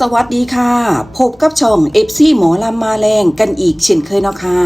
สวัสดีค่ะ พบกับช่องเอฟซีหมอลำมาแรงกันอีกเช่นเคยเนาะค่ะ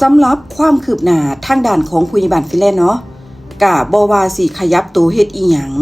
สำหรับความคืบหน้าทางด้านของผู้ใหญ่บ้านฟินแลนเนาะกะบว่าสิขยับตัวเฮ็ดอีหยัง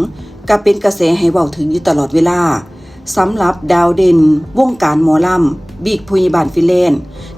ก็เป็นกระแสให้เว้าถึงอยู่ตลอดเวลาสำหรับดาวเด่นวงการหมอลำบิ๊กผู้ใหญ่บ้านฟินแลน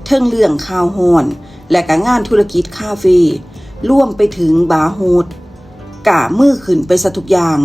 เทิงเรื่องข่าวฮอน และก็งานธุรกิจคาเฟ่ร่วมไปถึงบาร์โฮดกะมือขึ้นไปซะทุกอย่าง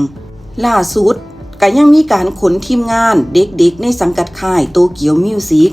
ล่าสุดก็ยังมีการขนทีมงานเด็กๆ ในสังกัดค่ายโตเกียวมิวสิก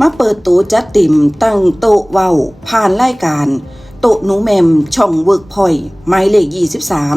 มาเปิดโตจัดต็มตั้งโตเว้าผ่านรายการ โตหนูแมมช่องเวิร์กพอยหมายเลข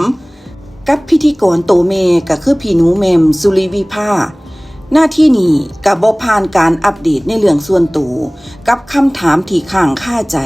23 กับพิธีกรโตเมก็คือพี่หนูแมมสุริวิภาหน้าที่นี้กับบผ่านการอัปเดตในเรื่องส่วนตัวกับคำถามที่ข้างค่าใจ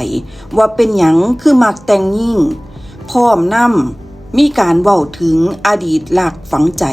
ว่าเป็นหยังคือมักแต่งยิ่งพร้อมนำ มีการเว้าถึงอดีตหลักฝังใจ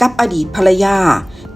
กับอดีตภรรยา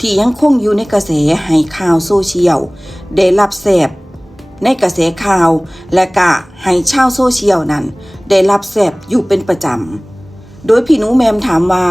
ที่ยังคงอยู่ในกระแสให้ข่าวโซเชียล ได้รับแสบในกระแสข่าวและกะให้ชาวโซเชียลนั้น ได้รับแสบอยู่เป็นประจำ โดยพี่นูแมมถามว่า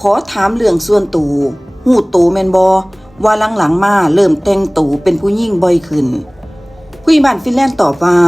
ขอถามเรื่องส่วนตูหูตูแมนบอว่าหลังๆมาเริ่มแต่งตูเป็นผู้ยิ่งบ่อยขึ้นผู้บ้านฟินแลนด์ตอบว่า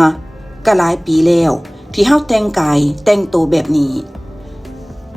ก็หลายปีแล้ว ที่เฮาแต่งกายแต่งตัวแบบนี้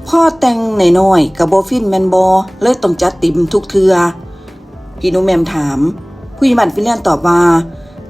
พ่อแต่งน้อยๆกับโบฟินแมนบอเลยต้องจัดติมทุกเทือพี่นูแมมถาม ผู้ใหญ่บ้านฟินแลนด์ตอบว่า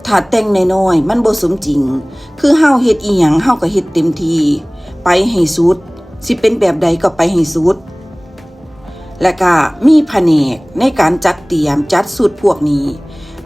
ถ้าแต่งน้อยๆมันบ่สมจริง คือเฮาเฮ็ดอีหยังเฮาก็เฮ็ดเต็มที ไปให้สุด สิเป็นแบบใดก็ไปให้สุด และก็มีแผนกในการจัดเตรียมจัดสูตรพวกนี้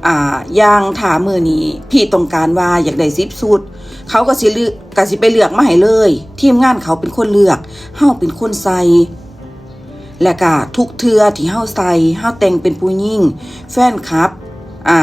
อ่าอย่างถามือนี้ พี่ต้องการว่าอยากได้ซิปสูตร เขาก็สิเลือกก็สิไปเลือกมาให้เลย ทีมงานเขาเป็นคนเลือกเฮาเป็นคนใส่และก็ทุกเทือที่เฮาใส่เฮาแต่งเป็นผู้หญิงแฟนคลับ อ่า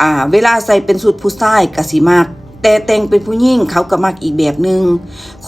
อ่า เวลาใส่เป็นสูตรผู้ชายก็สิมักแต่แต่งเป็นผู้หญิงเขาก็มักอีกแบบหนึง่ง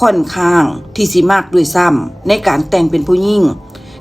ค่อนข้างที่สิมักด้วยซ้ำในการแต่งเป็นผู้หญิง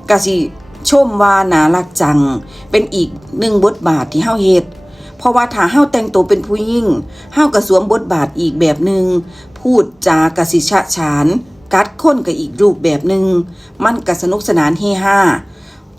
ก็สิชมว่าน่ารักจัง เป็นอีกหนึ่งบทบาทที่เฮาเฮ็ด เพราะว่าถ้าเฮาแต่งตัวเป็นผู้หญิงเฮาก็สวมบทบาทอีกแบบหนึง่งพูดจากระสิชะฉาน กัดค้นกับอีกรูปแบบหนึง่งมันก็สนุกสนานเฮฮา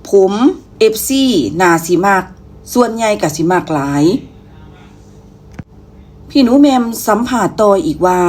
ผมเอฟซีนาสิมาก ส่วนใหญ่ก็สิมากหลาย พี่หนูแมมสัมผัสต่ออีกว่า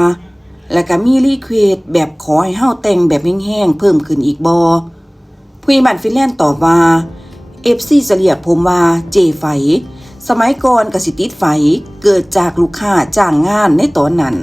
และก็มีรีเควสแบบขอให้เฮาแต่งแบบแห้งๆเพิ่มขึ้นอีกบอผู้ใหญ่บ้านฟินแลนด์ตอบว่าเอฟซีจะเรียกผมว่าเจไฝ สมัยก่อนกสิติดไฟเกิดจากลูกค้าจ้างงานในตอนนั้น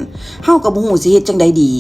เฮากับบ่ฮู้สิเฮ็ดจังใดดี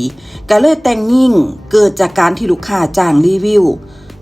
ก็เลยแต่งยิ่งเกิดจากการที่ลูกค้าจ้างรีวิว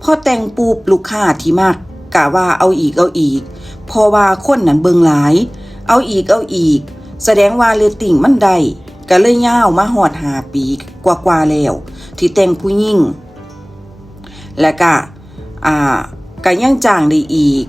พอแต่งปุ๊บลูกค้าที่มักกะว่าเอาอีกเอาอีกเพราะว่าคนนั้นเบิงหลาย เอาอีกเอาอีก แสดงว่าเรตติ้งมันได้ก็เลยยาวมาฮอดหาปีกว่าๆแล้ว ที่แต่งผู้หญิงและก็อ่าก็ยังจ้างได้อีก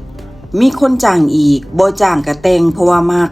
มีคนจ้างอีกบ่จ้างก็แตงเพราะว่ามาก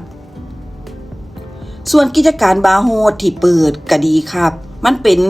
ส่วนกิจการบาโฮสที่เปิดก็ดีครับ มันเป็น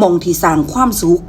มองที่สร้างความสุข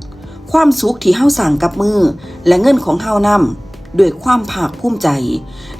ความสุขที่เฮาสร้างกับมือ และเงินของเฮานำด้วยความภาคภูมิใจ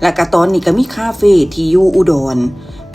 และก็ตอนนี้ก็มีคาเฟ่ที่อยู่อุดร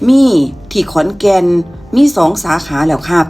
มีที่ขอนแก่นมีสองสาขาแล้วครับ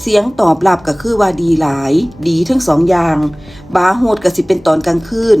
เสียงตอบรับก็คือว่าดีหลาย ดีทั้งสองอย่าง บาร์โฮดก็สิเป็นตอนกลางคืน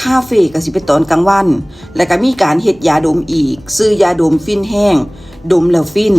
คาเฟ่ก็สิเป็นตอนกลางวัน และก็มีการเฮ็ดยาดมอีก ซื้อยาดมฟินแห้ง ดมแล้วฟิน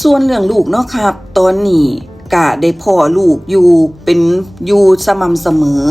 ส่วนเรื่องลูกเนาะครับ ตอนนี้ กะได้พ่อลูกอยู่เป็นอยู่สม่ำเสมอ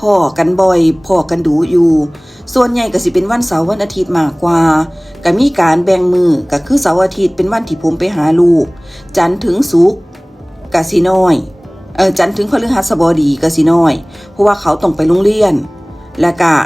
พ่อกันบ่อยพ่อกันดูอยู่ ส่วนใหญ่ก็สิเป็นวันเสาร์วันอาทิตย์มากกว่าก็มีการแบ่งมือก็คือเสาร์อาทิตย์เป็นวันที่ผมไปหาลูก จันถึงศุกกะสิน้อยเออจันทร์ถึงพฤหัสบดีกะสิน้อย เพราะว่าเขาต้องไปโรงเรียน และกะ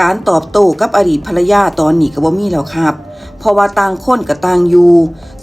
การตอบโต้กับอดีตภรรยาตอนนี้ก็บ่มีแล้วครับ เพราะว่าต่างคนกับต่างอยู่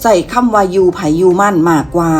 ใส่คำว่าอยู่ไผอยู่มั่นมากกว่า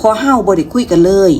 พอเฮาบ่ได้คุยกันเลย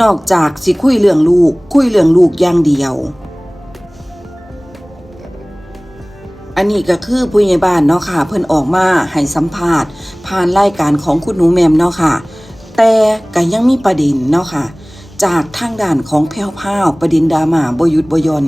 นอกจากสิคุยเรื่องลูก คุยเรื่องลูกอย่างเดียว อันนี้ก็คือผู้ใหญ่บ้านเนาะค่ะ เพิ่นออกมาให้สัมภาษณ์ ผ่านรายการของคุณหนูแมมเนาะค่ะ แต่ก็ยังมีประเด็นเนาะค่ะจากทางด้านของแพรวพราวประเด็นดามาบยุดบยน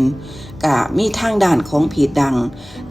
ก็มีทางด้านของเพจดัง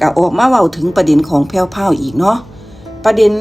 ก็ออกมาเว้าถึงประเด็นของแพรวพราอีกเนาะประเด็น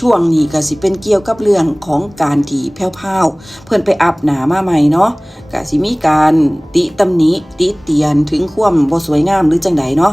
ช่วงนี้ก็สิเป็นเกี่ยวกับเรื่องของการที่แพ้วๆเพิ่อนไปอัพหนามาใหม่เนาะก็สิมีการติตำหนิติเตียนถึงความบ่สวยงามหรือจังใดเนาะ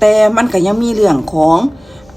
แต่มันก็ยังมีเรื่องของ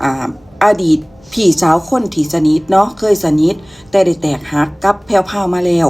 อ่าอดีตพี่สาวคนที่สนิทเนาะเคยสนิท แต่ได้แตกหักกับแพ้วๆมาแล้ว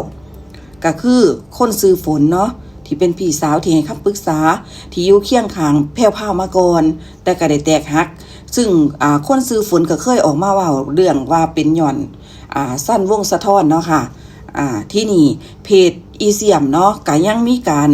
ก็คือคนซื้อฝนเนาะ ที่เป็นพี่สาวที่ให้คำปรึกษา ที่อยู่เคียงข้างแพ้วพาวมาก่อน แต่ก็ได้แตกหัก ซึ่งอ่าคนซื้อฝนก็เคยออกมาว่าเรื่องว่าเป็นหย่อนอ่าสั้นวงสะท้อนเนาะค่ะอ่าที่นี่เพจอีเซียมเนาะก็ยังมีการ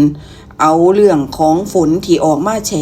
เอาเรื่องของฝนที่ออกมาแฉ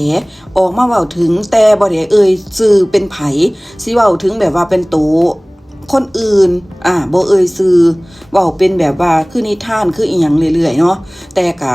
ออกมาเว้าถึงแต่บ่ได้เอ่ยซื้อเป็นไผสิเว้าถึงแบบว่าเป็นตู คนอื่น อ่าบ่เอ่ยซื้อเว้าเป็นแบบว่าคือนิทานคืออีหยังเรื่อยๆเนาะแต่ก็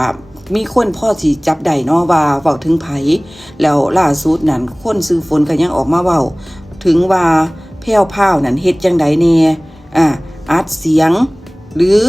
มีคนพ่อสิจับได้เนาะว่าเว้าถึงไผแล้วล่าสุดนั้นคนซื้อฝนก็ยังออกมาเว้าถึงว่าแพ้วพราวนั้นเฮ็ดจังใดแน่อ่าอัดเสียง หรือ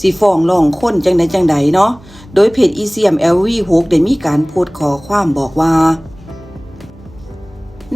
สิฟ้องร้องคนจังใดจังใดเนาะโดยเพจอีเซียม LV6 ได้มีการโพสต์ขอความบอกว่า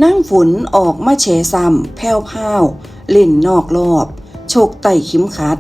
นั่งฝนออกมาแฉซ้ำแพ้วพราวเล่นนอกรอบ โชคไต่ขิมขัด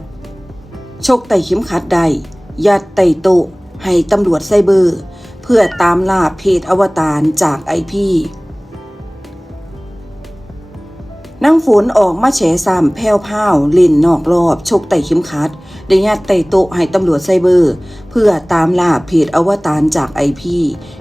โชคไต่ขิมขัดใด ยัดไต่โตให้ตำรวจไซเบอร์ เพื่อตามล่าเพจอวตารจากไอพีนั่งฝนออกมาแฉซ้ำแพ้วพราวเล่นนอกรอบ โชคไต่ขิมขัดได้ยัดไต่โตให้ตำรวจไซเบอร์ เพื่อตามล่าเพจอวตารจากไอพี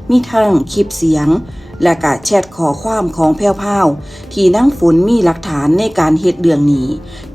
มีทั้งคลิปเสียง และกะแชทขอความของแพ้วพราวที่นั่งฝนมีหลักฐานในการเฮ็ดเรื่องนี้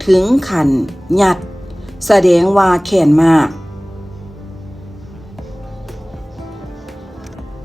ถึงขันยัด แสดงว่าแค้นมาก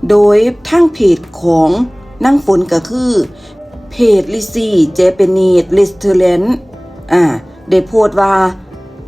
โดยทั้งเพจของนั่งฝนก็คือ เพจลิซี่เจเปนีดลิสเทเลนอ่าได้โพสต์ว่า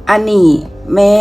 อันนี้แม้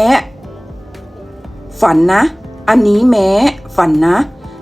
ฝันนะ อันนี้แม้ ฝันนะ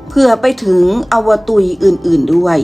เพื่อไปถึงอวตุยอื่นๆด้วย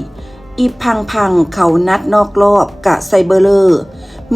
อีพังพังเขานัดนอกรอบกะไซเบอร์เลอร์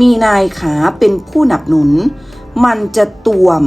มีนายขาเป็นผู้หนับหนุน มันจะตวม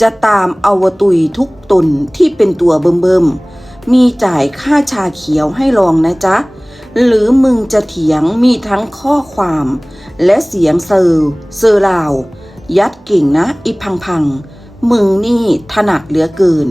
จะตามอวตุยทุกตนที่เป็นตัวเบิ่มๆ มีจ่ายค่าชาเขียวให้ลองนะจ๊ะ หรือมึงจะเถียงมีทั้งข้อความ และเสียงเซอร์เซอร์ลาว ยัดเก่งนะอีพังพัง มึงนี่ถนัดเหลือเกิน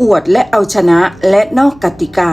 อวดและเอาชนะและนอกกติกา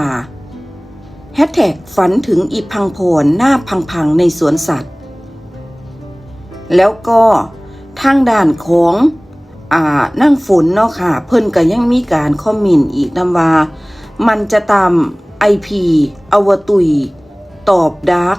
แฮชแท็กฝันถึงอีพังโพนหน้าพังๆในสวนสัตว์ แล้วก็ทางด้านของอ่านั่งฝนเนาะค่ะ เพิ่นก็ยังมีการคอมเมนต์อีกนำว่า มันจะตามไอพีอวตุย ตอบดาร์ก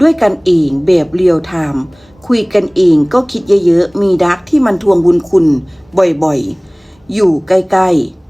ด้วยกันเองแบบเรียวไทม์คุยกันเองก็คิดเยอะๆ มีดาร์กที่มันทวงบุญคุณบ่อยๆ อยู่ใกล้ๆ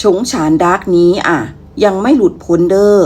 ชงฉานดาร์กนี้อะ ยังไม่หลุดพ้นเด้อ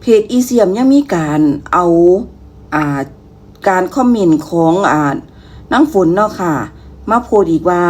เพจอีเซียมยังมีการเอาอ่าการคอมเมนต์ของอ่านั่งฝนเนาะค่ะ มาโพสต์อีกว่า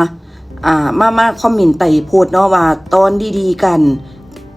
อ่ามามาคอมเมนต์ไต่โพสต์เนาะว่าตอนดีๆกัน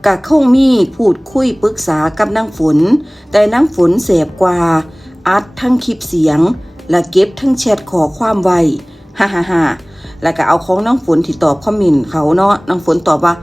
กะคงมีพูดคุยปรึกษากับนางฝน แต่นางฝนเสบกว่า อัดทั้งคลิปเสียง และเก็บทั้งแชทขอความไว้ ฮ่าฮ่าฮ่าแล้วก็เอาของน้องฝนที่ตอบคอมเมนต์เขาเนาะน้องฝนตอบว่า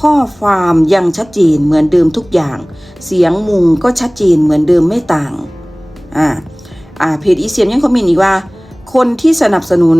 ข้อความยังชัดเจนเหมือนเดิมทุกอย่าง เสียงมุงก็ชัดเจนเหมือนเดิมไม่ต่างอ่าอ่าเพจอีเซียมยังคอมเมนต์อีกว่า คนที่สนับสนุน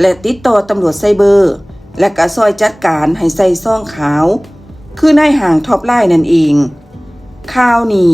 และติดต่อตำรวจไซเบอร์ และกระซอยจัดการให้ใส่ซ่องขาว คือนายห่างท็อปไลน์นั่นเองข่าวนี้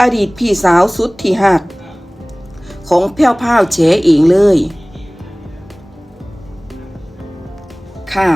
อดีตพี่สาวสุดที่หัก ของแพ้วพราวแฉเองเลย ค่ะ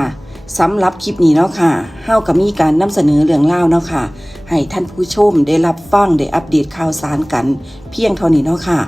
สำหรับคลิปนี้เนาะค่ะเฮากับมีการนำเสนอเรื่องเล่าเนาะค่ะ ให้ท่านผู้ชมได้รับฟังได้อัปเดตข่าวสารกัน เพียงเท่านี้เนาะค่ะ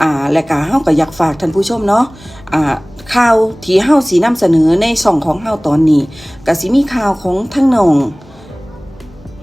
อ่าและก็เฮาก็อยากฝากท่านผู้ชมเนาะอ่าข่าวที่เฮาสีนำเสนอในช่องของเฮาตอนนี้ก็สิมีข่าวของทั้งน้อง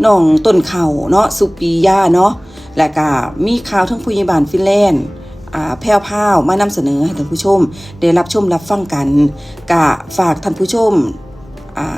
น้องต้นเขาเนาะสุปียาเนาะและก็มีข่าวทั้งผู้ใหญ่บ้านฟินแลนด์ แพรวพราวมานำเสนอให้ท่านผู้ชม ได้รับชมรับฟังกันกะฝากท่านผู้ชมอ่า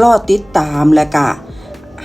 รอติดตามและกะ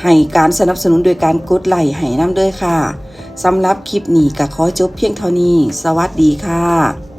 ให้การสนับสนุนโดยการกดไลค์ให้น้ำด้วยค่ะสำหรับคลิปนี้ก็ขอจบเพียงเท่านี้ สวัสดีค่ะ